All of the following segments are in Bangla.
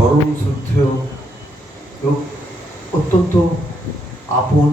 পরম শ্রদ্ধেয় এবং অত্যন্ত আপন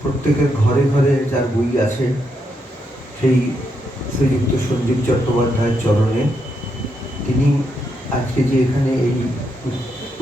প্রত্যেকের ঘরে ঘরে যার বই আছে, সেই শ্রীযুক্ত সঞ্জীব চট্টোপাধ্যায়ের চরণে। তিনি আজকে যে এখানে এই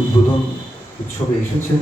উদ্বোধন উৎসবে এসেছেন,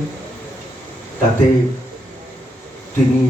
তাতে তিনি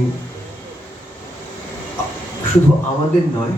শুধু আমাদের নয়,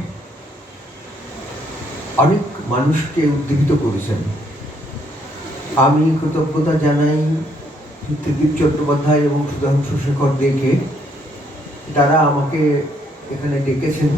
অনেক মানুষকে উদ্দীপিত করেছেন। আমি কৃতজ্ঞতা জানাই ত্রিদীপ চট্টোপাধ্যায় এবং সুধাংশু শেখর দেখে তারা আমাকে এখানে ডেকেছেন।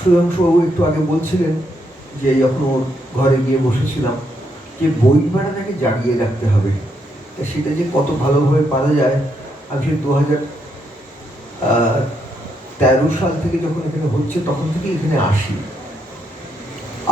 সুধাংশুবাবু একটু আগে বলছিলেন যে যখন ওর ঘরে গিয়ে বসেছিলাম যে বই পাড়াটাকে জাগিয়ে রাখতে হবে। তা সেটা যে কত ভালোভাবে পারা যায়, আমি সে দু হাজার তেরো সাল থেকে যখন এখানে হচ্ছে তখন থেকে এখানে আসি।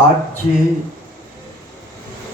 আর যে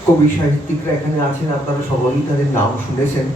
কবি সাহিত্যিকরা এখানে আছেন, আপনারা সকলেই তাদের নাম শুনেছেন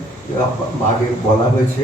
আগে বলা হয়েছে।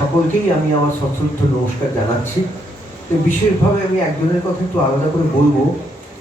সকলকেই আমি আমার সশ্রদ্ধ নমস্কার জানাচ্ছি। বিশেষভাবে আমি একজনের কথা একটু আলাদা করে বলব,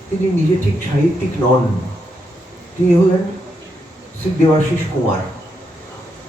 তিনি নিজে ঠিক সাহিত্যিক নন। তিনি হলেন শ্রী দেবাশিস কুমার।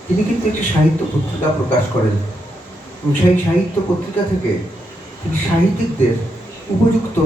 তিনি কিন্তু একটি সাহিত্য পত্রিকা প্রকাশ করেন। সেই সাহিত্য পত্রিকা থেকে তিনি সাহিত্যিকদের উপযুক্ত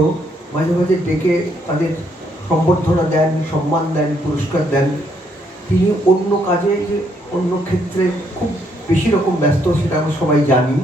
মাঝে মাঝে ডেকে তাদের সম্বর্ধনা দেন, সম্মান দেন, পুরস্কার দেন। তিনি অন্য কাজে, অন্য ক্ষেত্রে খুব বেশি রকম ব্যস্ত, সেটা আমরা সবাই জানি।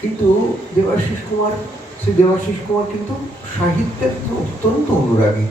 কিন্তু দেবাশিস কুমার, শ্রী দেবাশিস কুমার কিন্তু সাহিত্যের অত্যন্ত অনুরাগী,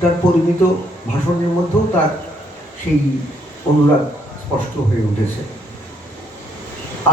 তার পরিমিত ভাষণের মধ্যেও তার সেই অনুরাগ স্পষ্ট হয়ে উঠেছে।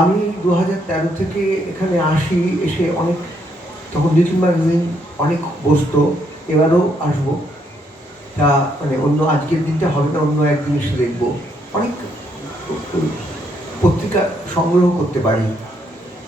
আমি দু হাজার তেরো থেকে এখানে আসি, এসে অনেক, তখন লিটল ম্যাগাজিন অনেক বসতো। এবারও আসব। তা মানে অন্য আজকের দিনটা হবে না, অন্য একদিন এসে দেখব। অনেক পত্রিকা সংগ্রহ করতে পারি।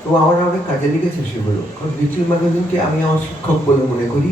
এবং আমার অনেক কাজে লেগেছে সেগুলো কারণ লিটল ম্যাগাজিনকে আমি আমার শিক্ষক বলে মনে করি।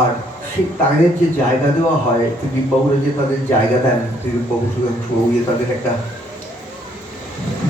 আর সে তাদের যে জায়গা দেওয়া হয় ত্রিদীপবাবুরা যে তাদের জায়গা দেন ত্রিদীপবাবু সুধাংশুবাবু যে তাদের একটা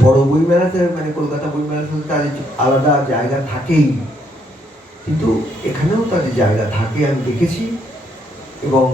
বড় বই মেলাতে মানে কলকাতা বই মেলাতে তাদের আলাদা জায়গা থাকেই। কিন্তু এখানেও তাদের জায়গা থাকে, আমি দেখেছি। এবং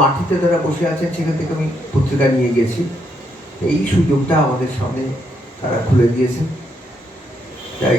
মাটিতে তারা বসে আছেন, সেখান থেকে আমি পত্রিকা নিয়ে গেছি। এই সুযোগটা আমাদের সামনে তারা খুলে দিয়েছেন। তাই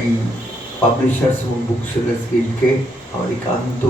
পাবলিশার্স এবং বুক সেলার্স গিল্ডকে আমার একান্ত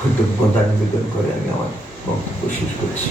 কৃতজ্ঞতা নিবেদন করে আমি আমার বক্তব্য শেষ করছি।